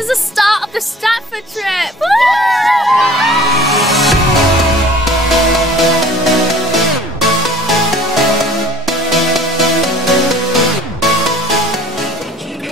is the start of the Stratford trip.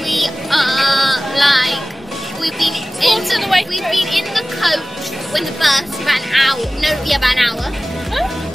We are like we've been in the way we've been in the coach when the bus ran out. No, yeah, about an hour.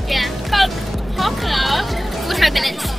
Yeah, About half an hour. 45 minutes.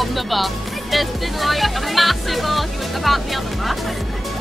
On the bus. There's been like a massive argument about the other bus.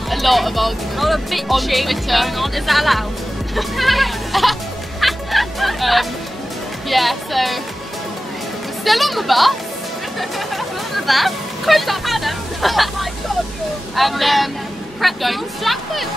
A lot of arguments. A lot of bitching On Twitter. going on. Is that allowed? Um, yeah, so we're still on the bus. on the bus. Close up, Adam. oh my god. And um, going to Stratford.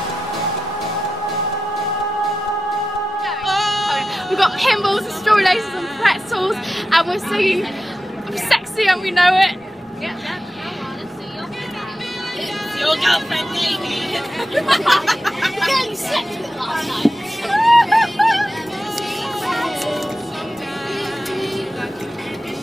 We've got pinballs and strawberry laces and pretzels, and we're singing sexy and we know it. Your girlfriend, maybe. Getting sex with last night.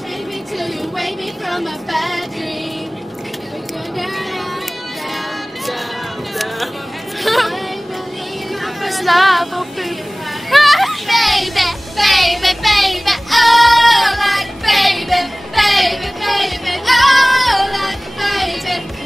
Baby, till you wake me from a bad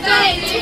baby,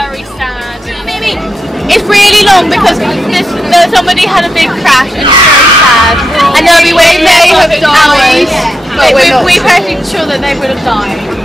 very sad. Maybe it's really long because this, there, somebody had a big crash and it's very sad. Oh, and they'll be waiting there for hours. But we, we're pretty sure that they would have died.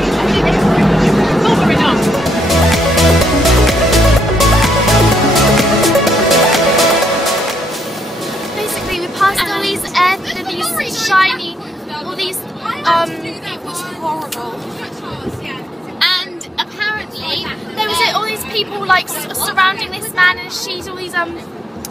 Um,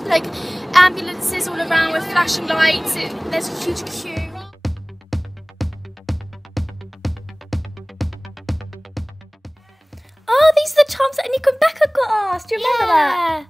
like ambulances all around with flashing lights. It, there's a huge queue. Oh, these are the toms that Nick and Becca got us. Do you remember that?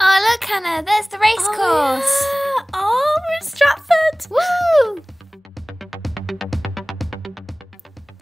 Oh, look, Hannah, there's the race Oh, yeah. Oh, we're in Stratford. Woo!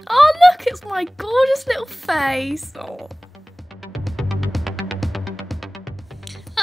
Oh, look, it's my gorgeous little face. Oh.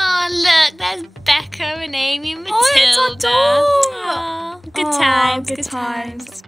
Oh, look, there's Becca and Amy and Matilda. Oh, it's adorable. Aw, good Oh, times, good times.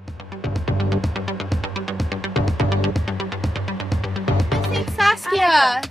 Oh. Missing Saskia.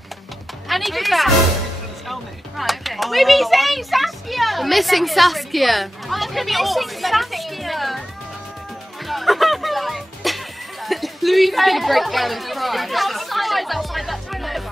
Need your. Right, okay. We've been saying Saskia. Oh, oh. Missing Saskia. Oh, to be missing Saskia. Louise is going to break down and cry. Outside, outside that toilet.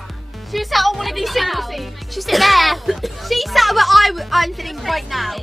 She sat on one of these single seats. She sit there. She sat where I, I'm sitting right now.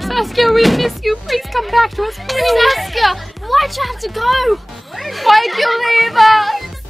Saskia, we miss you. Please come back to us, please. Saskia, why'd you have to go? Why'd you leave us?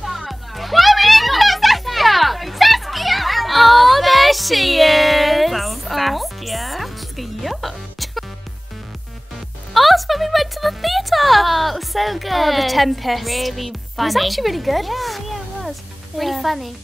Why are we leaving without Saskia? Saskia! Oh, there she is. Saskia. Saskia. Oh, it's oh, when we went to the theatre. Oh, so good. Oh, The Tempest. Really funny. It was actually really good. yeah, yeah, it was. Really Yeah. funny.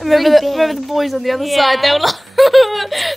Remember, Really the, remember the boys on the other Yeah. side? They were like,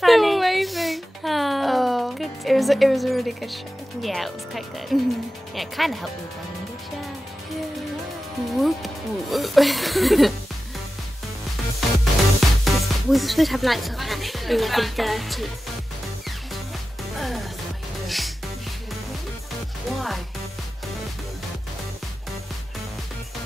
they were waving. Oh, Oh. good It was it was a really good show. Yeah, it was quite good. Mm-hmm. Yeah, it kind of helped me with my English. Yeah. Whoop whoop. We're supposed to have lights up at 11.30. Why?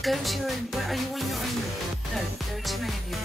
Go to your own. Where are you on your own room? No, there are too many of you.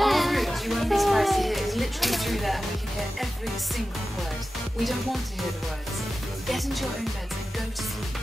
Our route, you won't be surprised to literally through there, and we can hear every single word. We don't want to hear the words. Get into your own beds and go to sleep.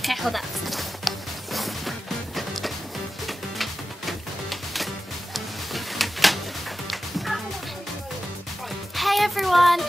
Okay, hold up. Hey everyone,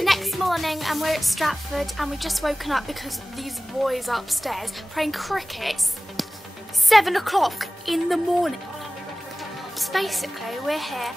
the next morning and we're at Stratford and we've just woken up because these boys are upstairs playing cricket. Seven o'clock in the morning. So basically, we're here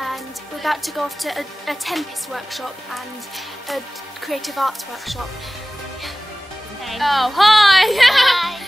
and we're about to go off to a, a Tempest workshop and a creative arts workshop. Oh, hi! Hi.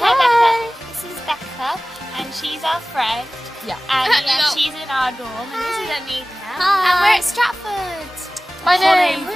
Hi. Becca. This is Becca, and she's our friend. Yeah. And yeah, she's in our dorm, and this is Anika. And we're at Stratford. My name.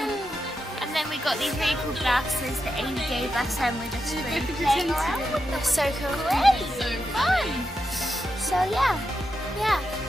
And then we got these really cool glasses that Amy gave us, and we're just really playing around with them. They're so cool. Great. Fun. So yeah. Yeah.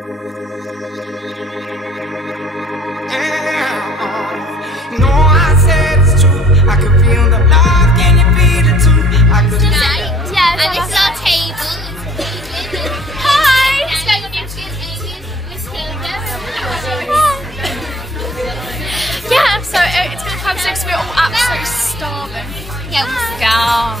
Yeah, we'll go.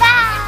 Bye.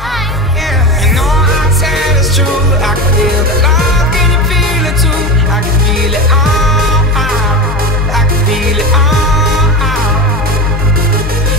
You know I said it's true. I can feel the love. Can you feel it too? I can feel it all. I can feel it all.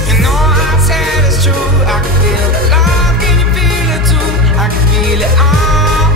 You know I said it's true. I can feel the love. Can you feel it too? I can feel it all.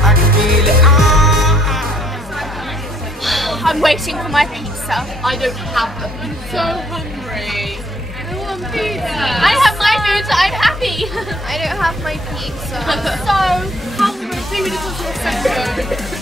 I can feel it all. I'm waiting for my pizza. I don't have them. I'm so hungry. I pizza. I have my food, so I'm happy. I don't have my pizza. I'm so hungry.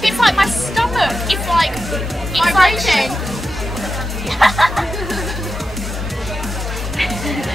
It's like my stomach. It's like it's Vibrating. Like,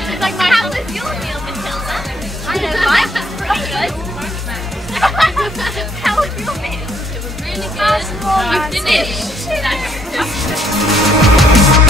it's like my How was your meal, Matilda? I know mine was pretty good. How was your meal? It was really good. You finished.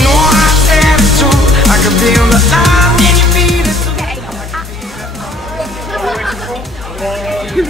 No, I said it's true. I can feel the love. Can you feel it too?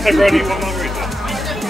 Pepperoni, one margarita.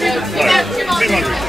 No, two margaritas.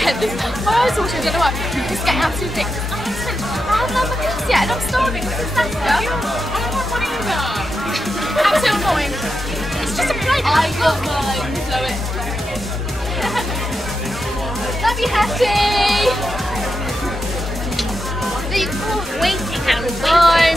I was also don't know what. Just get absolutely ridiculous. I haven't had my pizza yet, and I'm starving. This is Saturday. I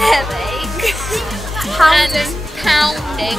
headache. Pounding. pounding.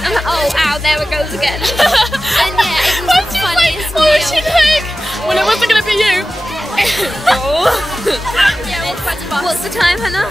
And, oh, ow, there it goes again. and yeah, it was the funniest What was she meal. like? Well, it wasn't gonna be you. Yeah, it was quite fun. What's the time, Hannah?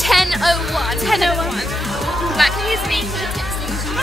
10.01. 10.01. Back here's me.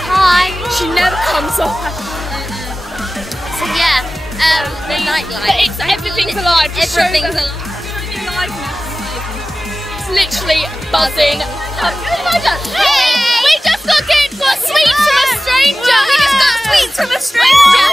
Hi. She never comes off. So yeah, um, the nightlife. It's everything's alive. Everything's alive. It's literally buzzing. Um, we just got get got sweets from a stranger. We just got sweets from a stranger.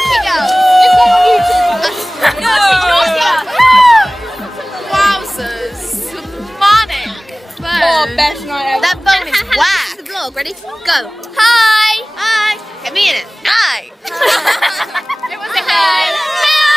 Wowzers. Manic. Oh, best night ever. That phone is whack. The vlog. Ready? Go. Hi. Hi. Get me in it. Hi. It was a hi. Hi.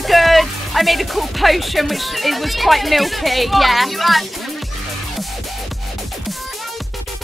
So good. I made a cool potion, which it was quite milky. Yeah. You are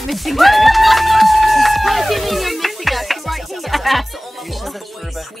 Missing her. What you mean you're missing us? You're right here. No, it's just Rebecca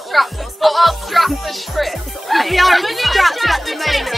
strap. But I'll strap the strip. We are distracted at the moment.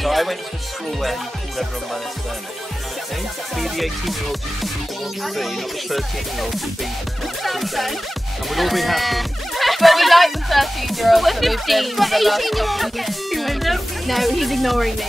So I went to a school where you called everyone by their surname. Okay? Be the 18 year old who's the to be, not the 13 year old who's been And we'd all be happy. But we like the 13 year old. We're 15. But 18 year old. No, he's ignoring me.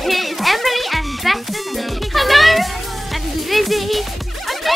Here is Emily and Beth and me. Hello. And Lizzie. And me.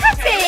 Happy.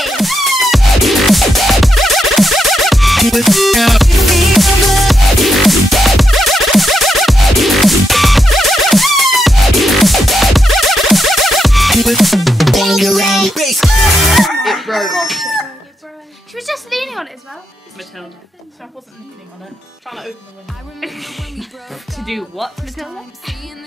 On to open the window. To do what, Matilda?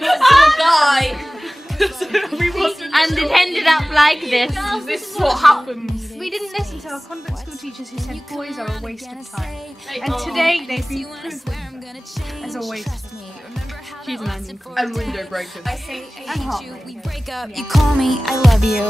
Oh, guy. we wasn't And it ended up like this. This is what happens. We didn't listen to our convent school teachers who said boys are a waste of time. And today they've been proven as a waste of time. She's an onion. And window breakers. And heartbreak. You call me, I love you.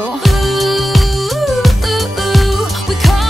Ooh, ooh, ooh.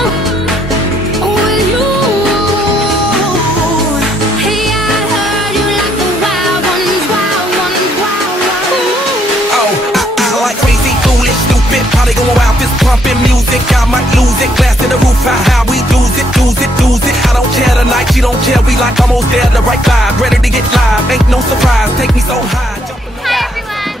She don't care, we like almost there, the right vibe. Ready to get live, ain't no surprise. Take me so high. Hi everyone.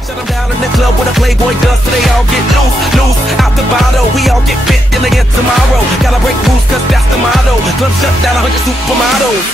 Shut them down in the club with a Playboy does so they all get loose, loose out the bottle. We all get fit in again tomorrow. Gotta break rules cause that's the motto. Club shut down, 100 supermodels.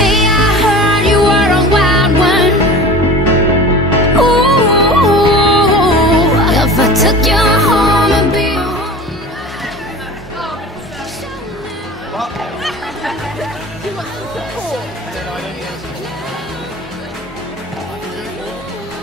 Hey, I heard you were a wild one. Ooh, if I took you home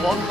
that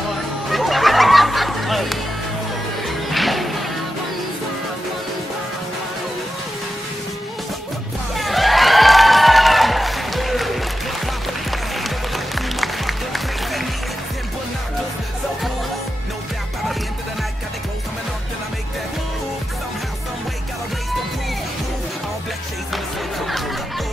to move. All that chase was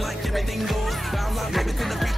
like everything goes. I'm not having to be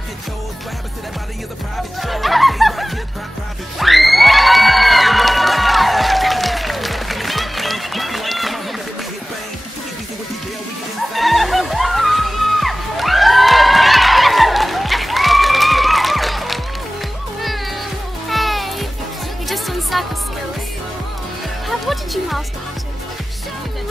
Hey.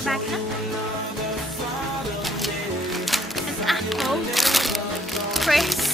The bag? An apple, crisps,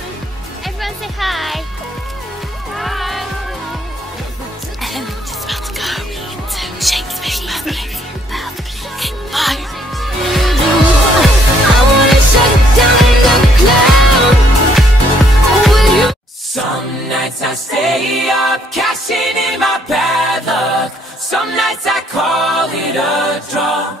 I stay up, cashing in my bad luck. Some nights I call it a draw.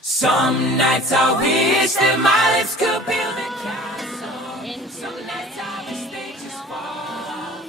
Some nights I wish that my lips could build a castle. Some nights I wish they just fall.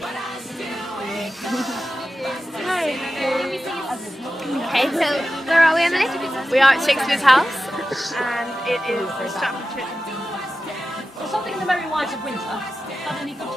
But I still wake up. Okay, so where are we, Emily? We are at Shakespeare's house, and it is the Stratford There's something in the Merry Wives of Windsor. Done any good?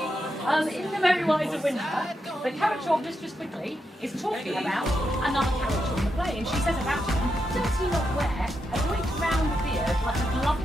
Um, in the Merry Wives of Windsor, the character of Mistress Quickly is talking about another character in the play, and she says about him, does he not wear a great round beard like a glove?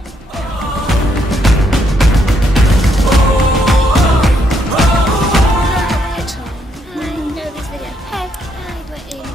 Hey, hi, we're in.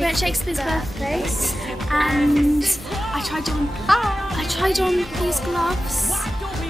We're at Shakespeare's birthplace, and I tried on. I tried on these gloves,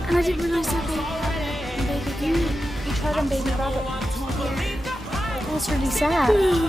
and I didn't realise they were baby. You You tried on baby rabbit. Yeah. That's really sad.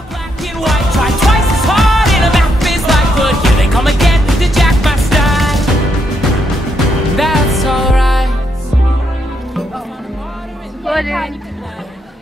Black and white, try twice as hard in a math is like good. Here they come again to jack my style. That's alright.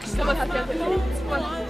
Someone had to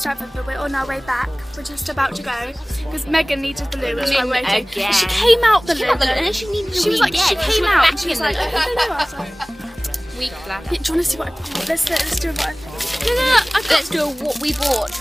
Stratford, but we're on our way back. We're just about to go because Megan needed the loo, which I'm waiting. again. She came out the She loo. came out the loo and then she needed She a was wee like, she came She out back and she was like, the I don't know. I was like, Weak bladder. yeah, do you want to see what I bought? Let's, let's do what I bought. No, no, no. Let's do what we bought.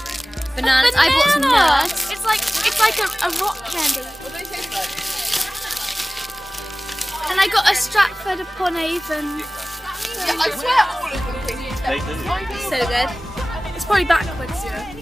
Bananas. I bought some Banana. nuts. It's like it's like a, a rock candy. And I got a Stratford upon Avon. Yeah, I swear all of them taste So good. It's probably backwards, yeah.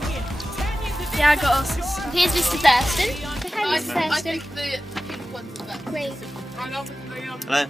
Yeah, I got us. Here's Mr. Thurston. I, Mr. I Thurston. think the pink ones are better. Great. I love the um,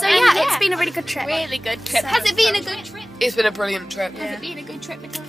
So yeah, yeah. it's been a really good trip. Really good trip. Has it been a good trip? It's been a brilliant trip. Has it been a good trip, Matilda?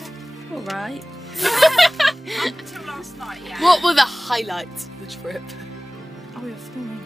All right. Until last night, yeah. What were the highlights of the trip? Oh, you're filming.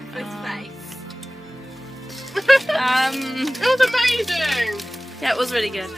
Um, it was amazing. Yeah, it was really good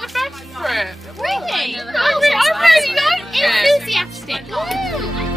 the best for it. Really? Oh, I'm, really not enthusiastic.